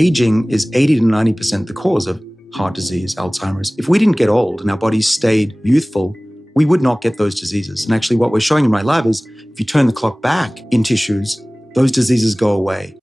aging is 80 to 90% the cause of heart disease, Alzheimer's. If we didn't get old and our bodies stayed youthful, we would not get those diseases. And actually, what we're showing in my lab is if you turn the clock back in tissues, those diseases go away.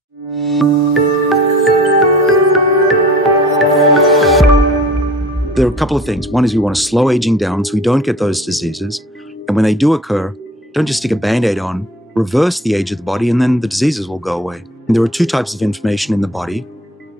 There are a couple of things. One is we want to slow aging down so we don't get those diseases. And when they do occur, don't just stick a band aid on, reverse the age of the body, and then the diseases will go away. And there are two types of information in the body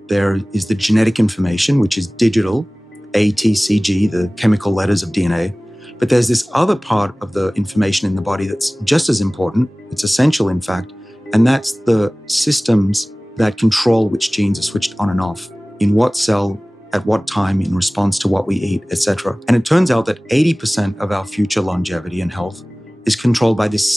there is the genetic information, which is digital, A, T, C, G, the chemical letters of DNA. But there's this other part of the information in the body that's just as important. It's essential, in fact, and that's the systems that control which genes are switched on and off, in what cell, at what time, in response to what we eat, etc. And it turns out that 80% of our future longevity and health is controlled by this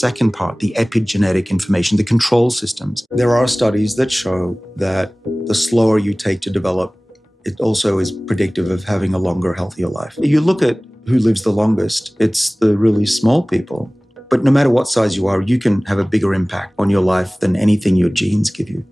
second part, the epigenetic information, the control systems. There are studies that show that the slower you take to develop, it also is predictive of having a longer, healthier life. You look at who lives the longest, it's the really small people. But no matter what size you are, you can have a bigger impact on your life than anything your genes give you.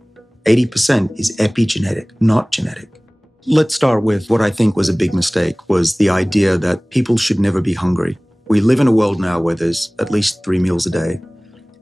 80% is epigenetic, not genetic. Let's start with what I think was a big mistake was the idea that people should never be hungry. We live in a world now where there's at least 3 meals a day.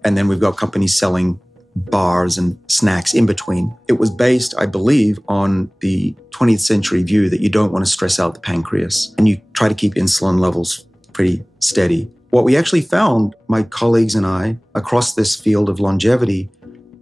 And then we've got companies selling bars and snacks in between. It was based, I believe, on the 20th century view that you don't want to stress out the pancreas and you try to keep insulin levels pretty steady. What we actually found, my colleagues and I, across this field of longevity,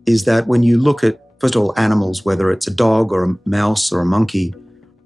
is that when you look at, first of all, animals, whether it's a dog or a mouse or a monkey,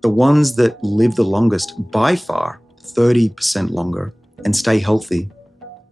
the ones that live the longest by far, 30% longer, and stay healthy,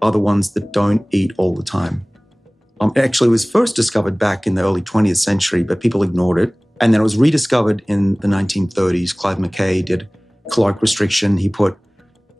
are the ones that don't eat all the time. Um, it actually was first discovered back in the early 20th century, but people ignored it. And then it was rediscovered in the 1930s. Clive McCay did caloric restriction. He put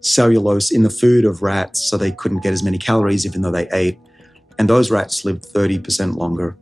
cellulose in the food of rats so they couldn't get as many calories even though they ate. And those rats lived 30% longer.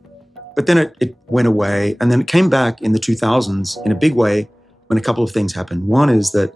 But then it, it went away. And then it came back in the 2000s in a big way when a couple of things happened. One is that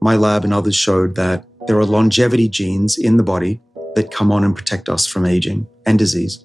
my lab and others showed that there are longevity genes in the body that come on and protect us from aging and disease.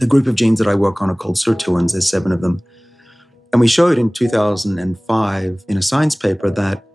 The group of genes that I work on are called sirtuins, there's seven of them. And we showed in 2005 in a science paper that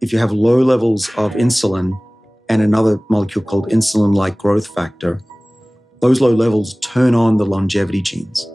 if you have low levels of insulin and another molecule called insulin like growth factor, those low levels turn on the longevity genes.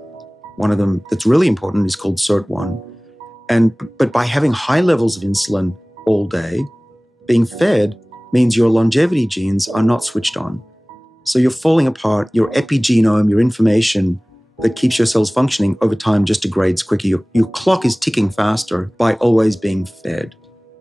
One of them that's really important is called SIRT1. And but by having high levels of insulin all day, being fed means your longevity genes are not switched on. So you're falling apart. Your epigenome, your information that keeps your cells functioning over time just degrades quicker. Your, your clock is ticking faster by always being fed.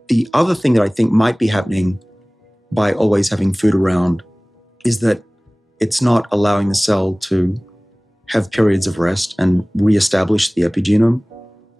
The other thing that I think might be happening by always having food around is that it's not allowing the cell to have periods of rest and reestablish the epigenome.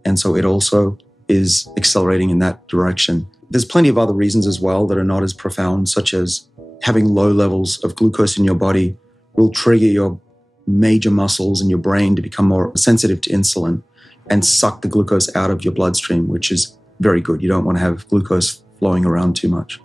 And so it also is accelerating in that direction. There's plenty of other reasons as well that are not as profound, such as having low levels of glucose in your body will trigger your major muscles and your brain to become more sensitive to insulin and suck the glucose out of your bloodstream, which is very good. You don't want to have glucose flowing around too much.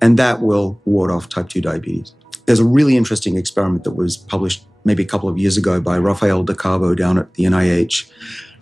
And that will ward off type 2 diabetes. There's a really interesting experiment that was published maybe a couple of years ago by Rafael de Cabo down at the NIH.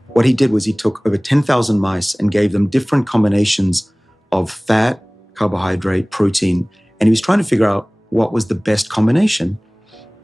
What he did was he took over 10,000 mice and gave them different combinations of fat, carbohydrate, protein, and he was trying to figure out what was the best combination.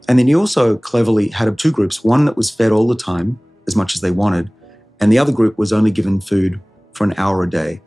And then he also cleverly had two groups one that was fed all the time, as much as they wanted, and the other group was only given food for an hour a day.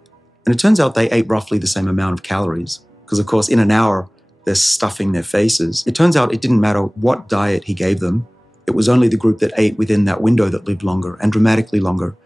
And it turns out they ate roughly the same amount of calories, because of course, in an hour, they're stuffing their faces. It turns out it didn't matter what diet he gave them, it was only the group that ate within that window that lived longer and dramatically longer.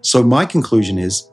So, my conclusion is,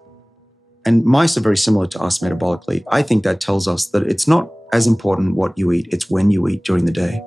and mice are very similar to us metabolically, I think that tells us that it's not as important what you eat, it's when you eat during the day.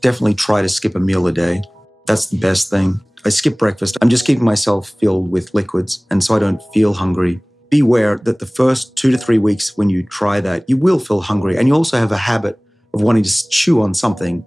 Definitely try to skip a meal a day. That's the best thing. I skip breakfast. I'm just keeping myself filled with liquids, and so I don't feel hungry. Beware that the first two to three weeks when you try that, you will feel hungry, and you also have a habit of wanting to chew on something.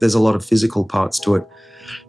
There's a lot of physical parts to it.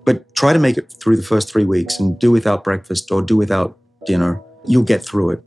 But try to make it through the first three weeks and do without breakfast or do without dinner. You'll get through it.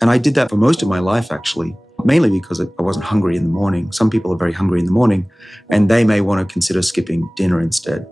And I did that for most of my life, actually mainly because I wasn't hungry in the morning. Some people are very hungry in the morning and they may want to consider skipping dinner instead.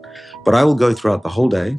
But I will go throughout the whole day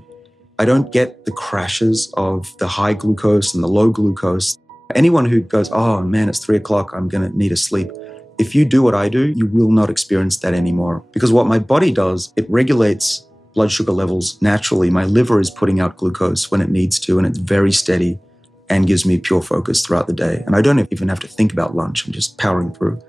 I don't get the crashes of the high glucose and the low glucose. Anyone who goes, oh man, it's three o'clock, I'm going to need a sleep. If you do what I do, you will not experience that anymore. Because what my body does, it regulates blood sugar levels naturally. My liver is putting out glucose when it needs to, and it's very steady and gives me pure focus throughout the day. And I don't even have to think about lunch, I'm just powering through.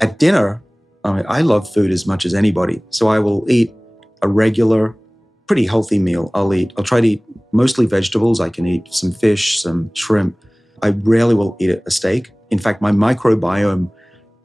At dinner, I, mean, I love food as much as anybody. So I will eat a regular, pretty healthy meal. I'll eat, I'll try to eat mostly vegetables. I can eat some fish, some shrimp. I rarely will eat a steak. In fact, my microbiome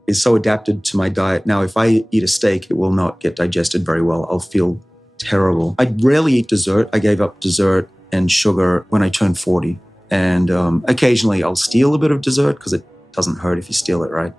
is so adapted to my diet. Now, if I eat a steak, it will not get digested very well. I'll feel terrible. I rarely eat dessert. I gave up dessert and sugar when I turned 40. And um, occasionally I'll steal a bit of dessert because it doesn't hurt if you steal it, right?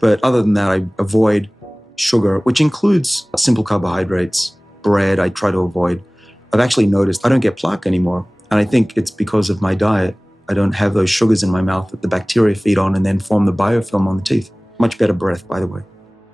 But other than that, I avoid sugar, which includes simple carbohydrates, bread, I try to avoid. I've actually noticed I don't get plaque anymore. And I think it's because of my diet. I don't have those sugars in my mouth that the bacteria feed on and then form the biofilm on the teeth. Much better breath, by the way.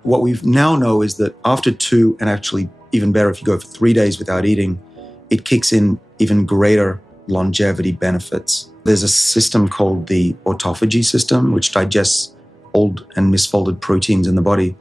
What we now know is that after two, and actually even better if you go for three days without eating, it kicks in even greater longevity benefits. There's a system called the autophagy system, which digests old and misfolded proteins in the body.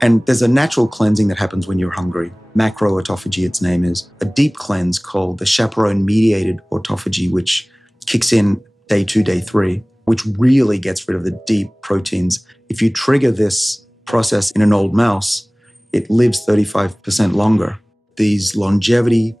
And there's a natural cleansing that happens when you're hungry. Macroautophagy, its name is. A deep cleanse called the chaperone mediated autophagy, which kicks in day two, day three, which really gets rid of the deep proteins. If you trigger this process in an old mouse, it lives 35% longer. These longevity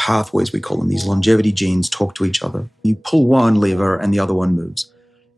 pathways, we call them, these longevity genes talk to each other. You pull one lever and the other one moves.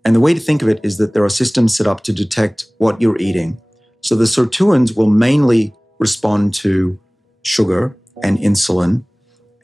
And the way to think of it is that there are systems set up to detect what you're eating. So the sirtuins will mainly respond to sugar and insulin.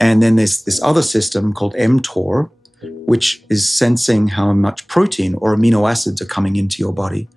And then there's this other system called mTOR, which is sensing how much protein or amino acids are coming into your body.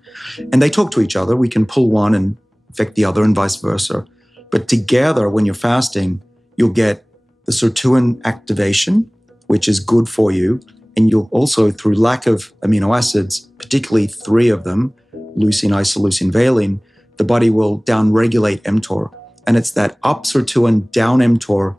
And they talk to each other. We can pull one and affect the other and vice versa. But together, when you're fasting, you'll get the sirtuin activation, which is good for you. And you'll also, through lack of amino acids, particularly three of them, leucine, isoleucine, valine, the body will downregulate mTOR. And it's that up sirtuin, down mTOR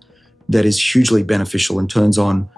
that is hugely beneficial and turns on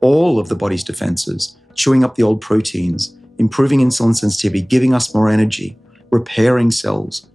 all of the body's defenses, chewing up the old proteins, improving insulin sensitivity, giving us more energy, repairing cells,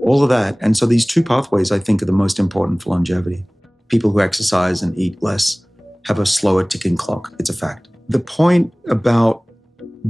all of that. And so these two pathways, I think, are the most important for longevity. People who exercise and eat less have a slower ticking clock. It's a fact. The point about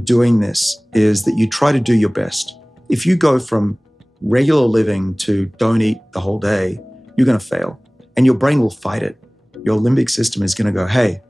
doing this is that you try to do your best. If you go from regular living to don't eat the whole day, you're going to fail. And your brain will fight it. Your limbic system is going to go, hey,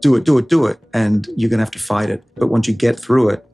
do it, do it, do it. And you're going to have to fight it. But once you get through it,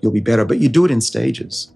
you'll be better. But you do it in stages.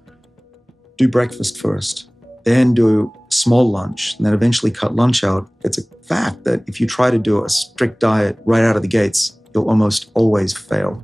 Do breakfast first, then do small lunch, and then eventually cut lunch out. It's a fact that if you try to do a strict diet right out of the gates, you'll almost always fail.